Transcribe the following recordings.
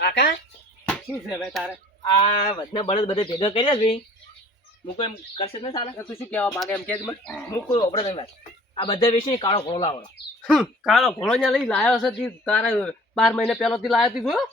કાકા શું છે હવે તારે? આ વધના બળદ બધે ભેગો કરી છે? હું કોઈ કરશે ને સાલા તું શું કહેવા માંગે એમ કે હું કોઈ ઓપડે નહીં આ બધા વિશે કાળો ઘોડો લાવો. કાળો ઘોડો ત્યાં લઈ લાયો છે તી તારા બાર મહિના પહેલો થી લાયો તી જોયો?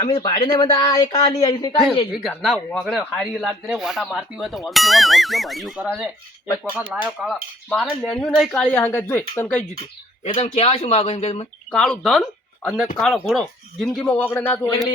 અમે ભાડીને બધા આ એક આ લઈ આવી છે કાઢી આવી ઘરના ઓગણે હારી લાગતી ને ઓટા મારતી હોય તો ઓમથી ઓમ ઓમથી ઓમ હરિયું કરે છે. એક વખત લાયો કાળા. મારે નેણ્યું નહીં કાળી હંગત જોઈ તને કઈ જીતું એ તમે કહેવા શું માગો છો કે કાળું ધન અને કાળો ઘોડો જિંદગીમાં ઓગણે ના તું એટલે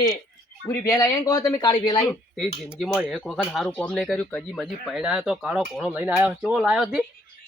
પૂરી ભેલા એમ કહો તમે કાળી ભેલા તે જિંદગીમાં એક વખત સારું કોમ નહીં કર્યું કજી મજી પહેણાયો તો કાળો ઘોડો લઈને આવ્યો ચો લાયો હતી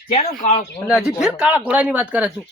ક્યાંનો કાળો ઘોડો? હજી ફેર કાળા ઘોડાની વાત કરે છું.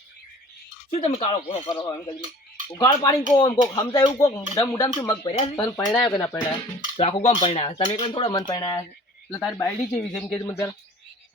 શું તમે કાળો ઘોડો કરો એમ કરી ઉગાડ પાણી કો એમ કોક સમજાય એવું કોક મોઢા મોઢામાં શું મગ ભર્યા તને પહેણાયો કે ના પહેણાયો તો આખું ગામ પૈણા તમે કોઈ થોડા મન પહેણાયા એટલે તારી બાયડી જેવી જેમ કે મને જરા.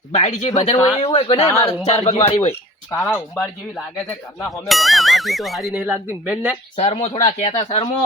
બાયડી જે બધા હોય એવું હોય કાળા ચાર ઉંબાર પગ વાળી હોય. કાળા ઉંબાર જેવી લાગે છે. ઘરના હોમે વાટા મારતી તો હારી નહીં લાગતી મેલ ને શરમો થોડા કહેતા શરમો.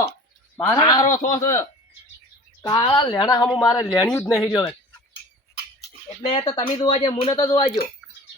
મારા છો છો. કાળા લેણા હમું મારે લેણ્યું જ નહીં રહ્યો એટલે તો તમે જોવા જે મુને તો જોવા જો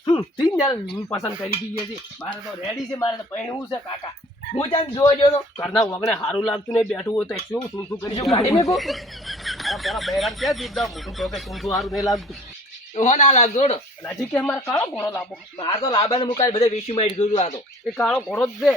હમ, તીન યાર હું પસંદ કરી દીધી છે. મારે તો રેડી છે મારે તો પહેણવું છે કાકા. હું ત્યાં જોવા જો ઘરના વગને સારું લાગતું નહીં બેઠું હોય તો શું શું શું કરીશું? ગાડી મેં કહું પેલા બહેરાન ક્યાં દીધા મોટું કહો કે શું શું સારું નહીં લાગતું? એવો ના રો હજી કે મારે કાળો ઘોડો લાભો માર તો લાબાને મુકાય બધે વિશી મારી જોજો આ તો. એ કાળો ઘોડો જ છે.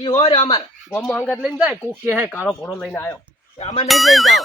ઈ હોય રે અમાર. ગોમમાં હંગત લઈને જાય કોક કે હે કાળો ઘોડો લઈને આવ્યો આમાં નહીં લઈને જાઓ.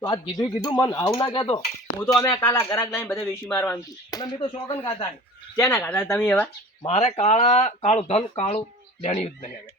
તો આજ કીધું કીધું મન આવું ના કહેતો. હું તો અમે કાલા ગરાક લઈને બધે વિશી મારવાનું છું. અને મેં તો શોખન ખાતા ક્યાં ખાતા તમે એવા? મારે કાળા કાળું ધન કાળું લેણ્યું જ નહીં હવે.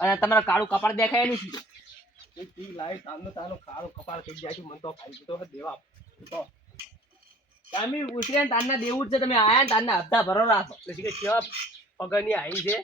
અને તમારા કાળું કપાળ દેખાય નહીં શું એ તી લાઈ તાનો તાનો કાળું કપાળ થઈ જાય છે મને તો ખાઈ છે દેવા તો તમે ઉછર્યા ને તારના દેવું જ છે. તમે આયા ને તારના હપ્તા ભરો રાખો. એટલે કે કેવા પગની આવી છે.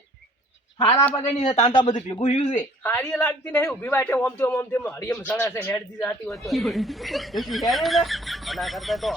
હારા પગની છે તાન તો બધું ભેગું થયું છે. હારી લાગતી નહીં ઊભી વાટે ઓમ તેમ ઓમ તેમ હરિયમ સણા છે હેડ દી જાતી હોય તો. ને? મના કરતા તો.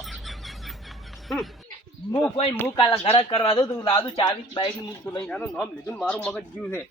હું કોઈ હું કાલા ગરાક કરવા દઉં તું લાદુ ચાવી બાઈકની તું લઈ એનું નામ લીધું મારું મગજ ગયું છે.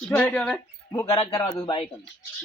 જો હેડ્યો હવે? હું ગરાક કરવા દઉં બાઈક.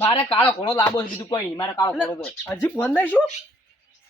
મારે કાળો ઘોડો લાંબો છે બીજું કોઈ નહીં મારે કાળો ઘોડો હજી ફોન નહીં શું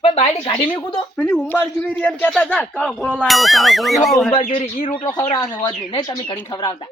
પણ બાઈક ગાડી મેં કૂદો પેલી ઉંબાર જેવી રીન કહેતા જા કાળો ઘોડો લાવો કાળો ઘોડો લાવો લાવ્યો જેવી ઈ રોટલો ખવડાવે હોજ નહીં નહીં તમે ઘણી ખવડાવતા.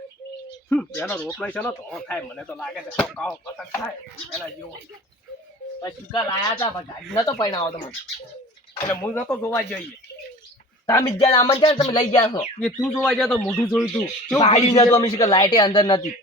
એનો રોટલો છે ને તો થાય મને તો લાગે છે કાળો પતંગ થાય એના જેવો. પછી કા લાયા તા પણ ગાડી નતો પૈણાવો તમે એટલે હું નતો જોવા જોઈએ. તમે જ્યાં આમન ત્યાં તમે લઈ ગયા છો. એ તું જોવા જાય તો મોઢું જોયું તું. કેવું ગાડી નતું અમે શીખર લાઈટે અંદર નથી.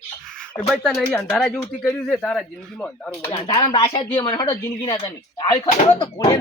એ ભાઈ તને એ અંધારા જેવું થી કર્યું છે તારા જિંદગીમાં અંધારું. અંધારામાં રાશા જ મને હટો જિંદગી ના તમે. આવી ખબર તો કોને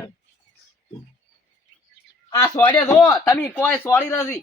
આ સોડે જો તમે કોઈ સોડી નથી.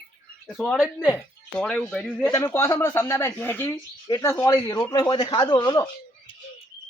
સોડે જ ને. સોડે એવું કર્યું છે. તમે કહો છો મને સમનાબેન ભેજી એટલે સોડી છે. રોટલો હોય તો ખાધો બોલો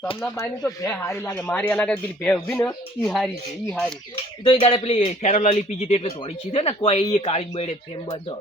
સમનાબાઈ ની તો ભે હારી લાગે. મારી એના કરતા પેલી ભે ઊભી ને ઈ હારી છે ઈ હારી છે. એ તો એ દાડે પેલી ફેરોલાલી પીજી એટલે થોડી છે ને કોઈ એ કાળી બળે ફેમ બધો.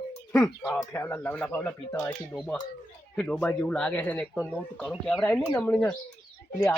હા ફેવલા લવલા ફાવલા પીતા હશે ડોબા. ડોબા જેવું લાગે છે ને એક તો નવું કરું કેવરાય નહીં ને હમણાં.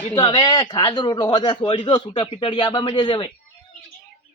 એ તો હવે ખાધો રોટલો હોય તો સોડી દો છૂટા પીતળી આબા મળે છે હવે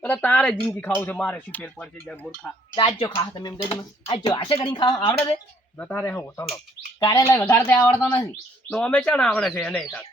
અરે તારે જિંદગી ખાવું છે મારે શું ફેર પડશે જાય મૂર્ખા. આજો ખા તમે એમ કહેજો આજો આશે કરીને ખાવા આવડે છે? બતારે હું ચાલો તારે લઈ વધારે તે આવડતો નથી. તો અમે ચણ આવડે છે એને તાર.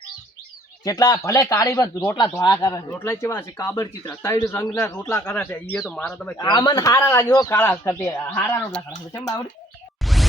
કેટલા ભલે કાળી પર રોટલા ધોળા કરે છે. રોટલા કેવા છે કાબર ચિત્ર ત્રણ રંગના રોટલા કરે છે ઈ તો મારા તમે આમન હારા લાગે હો કાળા કરતી. હારા રોટલા કરે છે બાવડી?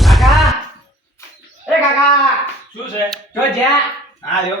કાકા! એ કાકા! શું છે? જો જ્યાં. હા જો.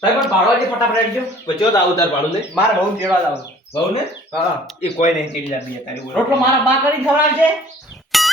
તમે પણ ભાડો આજે ફટાફટ આવજો બચ્યો તો આવું તાર ભાડું ને મારે બહુ તેડવા લાવું. ને હા એ કોઈ નહીં તેડી લાવી તારી રોટલો મારા બા કરીને ખવડાવશે?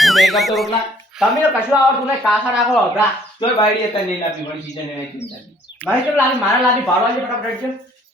હું નહીં કરતો રોટલા. તમે તો કશું આવડતું નહીં કાસા નાખો અઘરા તોય બાયડી તને નહીં લાવી વળી સીધા ને નાખી દીધી. મારે કેમ લાવી? મારે લાવી ભાડો આજે ફટાફટ આવજો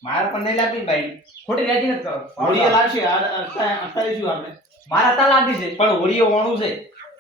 મારે પણ નહીં લાવી બાયડી. ખોટી રેજી નથી કરો. હોળીએ લાવશે અત્યારે શું આપણે. મારા તા લાવી છે. પણ હોળીએ વાણું છે.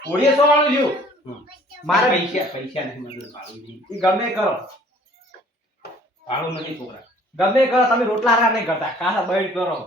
હોળીએ સો વાળું લ્યો. મારે પૈસા પૈસા નહીં મજૂર ભાડું નહીં. ગમે કરો. ભાડું નથી છોકરા. ગમે કરો તમે રોટલા નહીં કરતા. કાસા બૈડ કરો.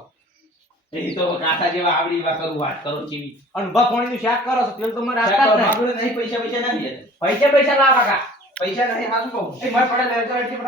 એ તો કાકા જેવા આવડી એવા કરું વાત કરો કેવી અને ભપોણીનું શાક કરો તેલ તો મને આપતા જ નહીં. પૈસા પૈસા નથી પૈસા પૈસા લાવ કાકા. પૈસા નથી મારું કહું. એ મય પડે લે તો એટલી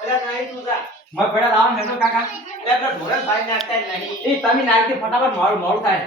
અલ્યા નહીં તું જા. મય પડે લાવો ને કાકા. એટલે આપણે ઢોરણ ભાઈ નાખતા નહીં. એ તમે નાખી ફટાફટ મોડું મોડું થાય.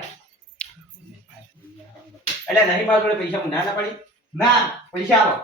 એટલે નહીં મારા જોડે પૈસા ના ના પડી. ના પૈસા આવો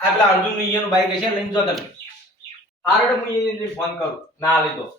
આ પેલા અર્જુનનું બાઈક હશે લઈને જો તમે. આ રોડે હું ફોન કરું. ના લીધો તો.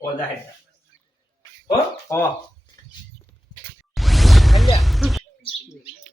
ઓ જાહેર હો હો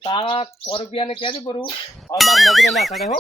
તારા સો રૂપિયા ને ક્યાંથી ભરું અમાર નજરે ના સડે હો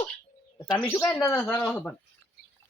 તમે શું કઈ ના સરો છો પણ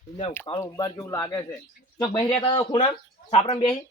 એટલે કાળો ઉંબાર જેવું લાગે છે તો બહી રહેતા ખૂણા સાપરામ બેહી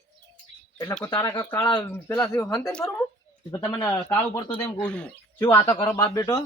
એટલે કો તારા કાળા પેલા થી હંતે કરું હું તમને કાળું પડતો તેમ કહું છું શું વાતો કરો બાપ બેટો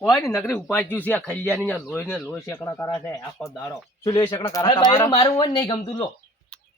કોઈ ની નગરી ઉપાય જ્યું છે આ ખૈયાની લોહી ને લોહી શેકણા કરા છે આખો દારો શું લઈ શેકડા કરા મારું હોય ને નહીં ગમતું, લો.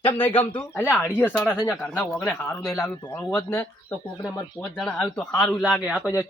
કેમ નહીં ગમતું? એટલે અડીએ સાડા છે ઘરના વગને સારું નહીં લાગ્યું ધોળું હોત ને તો કોકને મારે પાંચ જણા આવ્યું તો સારું લાગે. આ તો જે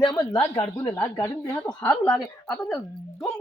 ને એમ જ લાજ કાઢતું ને લાજ કાઢીને બેહે તો સારું લાગે. આ તો ગમ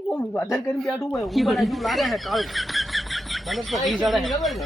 ગમ વધાર કરીને બેઠું હોય ઊભા જેવું લાગે છે કાળું. મને તો ઘી ચડે.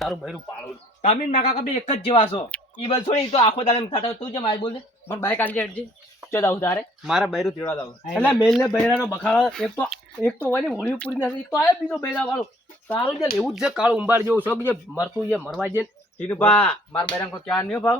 તારું ભૈરું પાડું. તમે ને કાકા બે એક જ જેવા છો. ઈ બસ છોડી તો આખો દાડે એમ તું જે મારી બોલ મને બાઈક આલી જાય હેડજી. ચો દાવ તારે? મારા બૈરું તેડવા જાવ એટલે મેલ ને બૈરાનો બખાડો. એક તો એક તો હોય ને હોળી પૂરી નથી એક તો આયો બીજો બૈરા વાળો તારું જે લેવું જ છે કાળું ઉંબાડ જેવું છો જે મરતું જે મરવા જે ટીનુભા માર બૈરામ કો કહેવાનું નહીં ભાવ.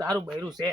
તારું બૈરું છે.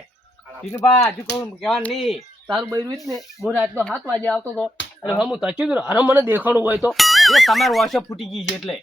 ટીનુભા હજુ કહું કહેવાનું નહીં. તારું બૈરું જ ને હું રાતનો સાત વાગે આવતો હતો અને હું. તચ્યું હતું અરે મને દેખાણું હોય તો. એ તમારું વોશો ફૂટી ગઈ છે એટલે.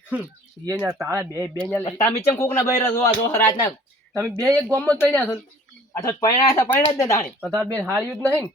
એ ના તારા બે બે ના તમે ચમ કોક ના બૈરા જોવા જો રાત ના તમે બે એક ગોમત પડ્યા છો. અથવા પૈણા છે પૈણા જ ને તાણી. તારા બે હાળ્યું જ નહીં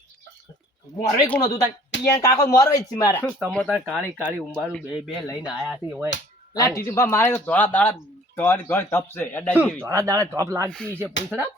મોરવે કોણ હતું? તાર ઈયાન કાકો મોરવે જ છે મારા. તમે તાર કાળી કાળી ઉંબાડું બે બે લઈને આયા છે હોય એટલે ટીનુભા મારે તો ધોળા દાડા ધોળી ધોળી તપશે એડા જેવી. ધોળા દાળા ધોપ લાગતી છે પૂછડા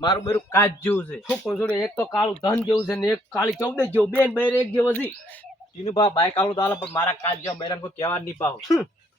મારું બેરું કાચ જેવું છે. શું પૂછડું એક તો કાળું ધન જેવું છે ને એક કાળી ચૌદ જેવું બેન બેર એક જેવો છે. ટીનુભા બાઈક આલું તો પણ મારા કાચ જેવા બૈરાને કોઈ કહેવાનું નહીં પાવ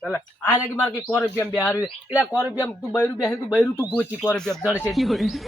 એટલે આ લાગી મારે કે કો રૂપિયા બે હારું એટલે કો તું બૈરું બેસે તું બૈરું તું ગોચી કો જડશે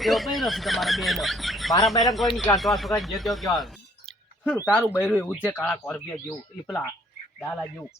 એવો બૈરો છે તમારા બેનો. મારા બૈરાને કોઈ નહીં કહેવાનું આ છોકરા જે તેઓ કહેવાનું તારું બૈરું એવું છે કાળા કોરપિયા જેવું? એ પેલા ડાલા જેવું.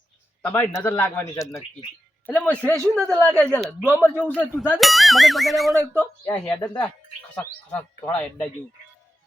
તમારી નજર લાગવાની છે નક્કી. એટલે મને શ્રેષ્ઠ નથી લાગે છે? ડોમર જેવું છે તું સાથે? મગજ બગાડ્યા વાળો એક તો. એ હેડ જ ખસક ખસક થોડા હેડા જેવું.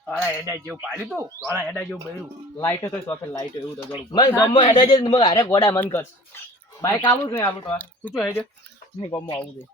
થોડા હેડા જેવું પાડ્યું તું? ધોળા હેડા જેવું બૈરું. લાઈટો તો લાઈટો એવું રગડું નહીં ગમો હેડા જેવું મગ હારે ગોડા મન કર બાઈક આવું કે આવું તમારે તું શું હેડ્યો? નહીં ગમો આવું છે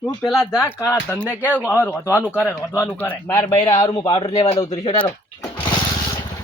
તું પેલા જા કાળા ધંધે કે હવે રોધવાનું કરે રોધવાનું કરે. માર બૈરા હારું હું પાવડર લેવા દઉં ત્રીસો ટારો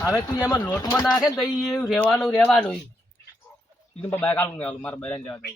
હવે તું એમાં લોટમાં નાખે ને તો એ એવું રહેવાનું રહેવાનું. ટીનું બાઈક આલું ને આલું મારા બૈરાને જવા દઉં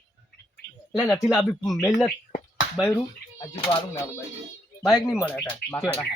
એટલે નથી લાવી મહેનત બૈરું હજી તો આલું ને આલું બાઈક. બાઈક નહીં મળે મારા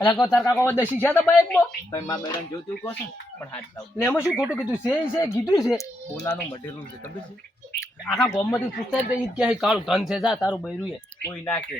એટલે કહો તાર કાકો દેશી છે તો બાઈકમાં તમે મારા બૈરાને જોતું એવું કહો છો પણ હાથ લાવ. લે એમાં શું ખોટું કીધું? છે છે કીધું છે. સોનાનું મઢેલું છે ખબર છે? આખા ગોમમાંથી પૂછતા જ ઈ કે કાળું ધન છે જા તારું બૈરું એ. કોઈ ના કે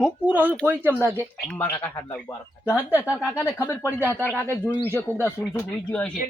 મૂકવું રહું કોઈ કેમ ના કે અમ્મા કાકા હાથ લાવ બાર તો દે તાર કાકાને ખબર પડી જાય તાર કાકે જોયું છે કોક સુનસુ જોઈ ગયું હશે.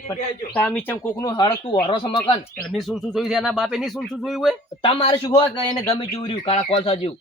તામી ચમ કોકનું હળકતું વરો સમકન એટલે મેં સુનસુ શું જોયું છે એના બાપે ની સુનસુ જોયું હોય? તમારે શું હોય એને ગમે જેવું રહ્યું કાળા કોલસા જેવું.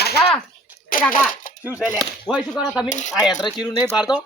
કાકા! એ કાકા શું છે લે? ઓય શું કરો તમે? આ યાત્રા ચીરું નહીં પાડતો?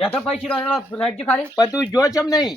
યાત્રા પછી ચીરો લાઈટ ખાલી. પણ તું જો ચમ નહીં.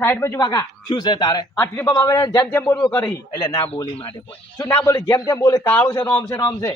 સાઈડમાં કાકા? શું છે તારે? આ ટ્રીપમાં આવે જેમ જેમ બોલવું કરી. એટલે ના બોલી માટે કોઈ. શું ના બોલી? જેમ તેમ બોલે કાળું છે નોમ છે નોમ છે.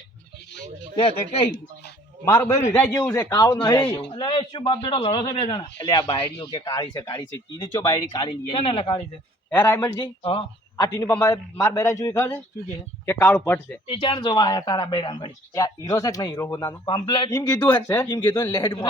તે તે કઈ? મારું બેન હીરા જેવું છે કાળું નહીં. એટલે શું બાપ બેટો લડો છે બે જણા? એટલે આ બાયડીઓ કે કાળી છે કાળી છે. કીને ચો બાયડી કાળી છે? હે રાયમલજી? હા. આ ટીની પર મારે બેરાન શું ખબર શું કે કે કાળું પટ છે. એ ચાણ જોવા આયા તારા બેરાન ઘડી યાર હીરો છે કે નહીં હીરો હોનાનો કમ્પ્લેટ એમ કીધું હે એમ કીધું લેહેડ દે.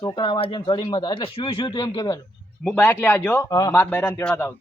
છોકરા આવા જેમ સડી મત એટલે શું શું તું એમ કેવેલું હું બાઇક લે આજો માર બેરાન તેડા જાવ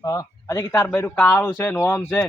અરે કે તાર બેરું કાળું છે નોમ છે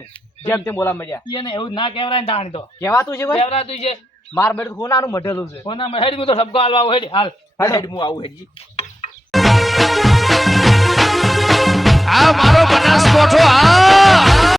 જેમ તેમ બોલા મજા એને એવું ના કહેવાય ને તાણી તો. કેવાતું છે ભાઈ કહેવરાતું છે. માર બેરું હોનાનું મઢેલું છે. કોના હેડી હું તો સબકો હાલવા આવું હાલ. હેડ. હું આવું હેડજી આ મારો બનાસકોઠો આ!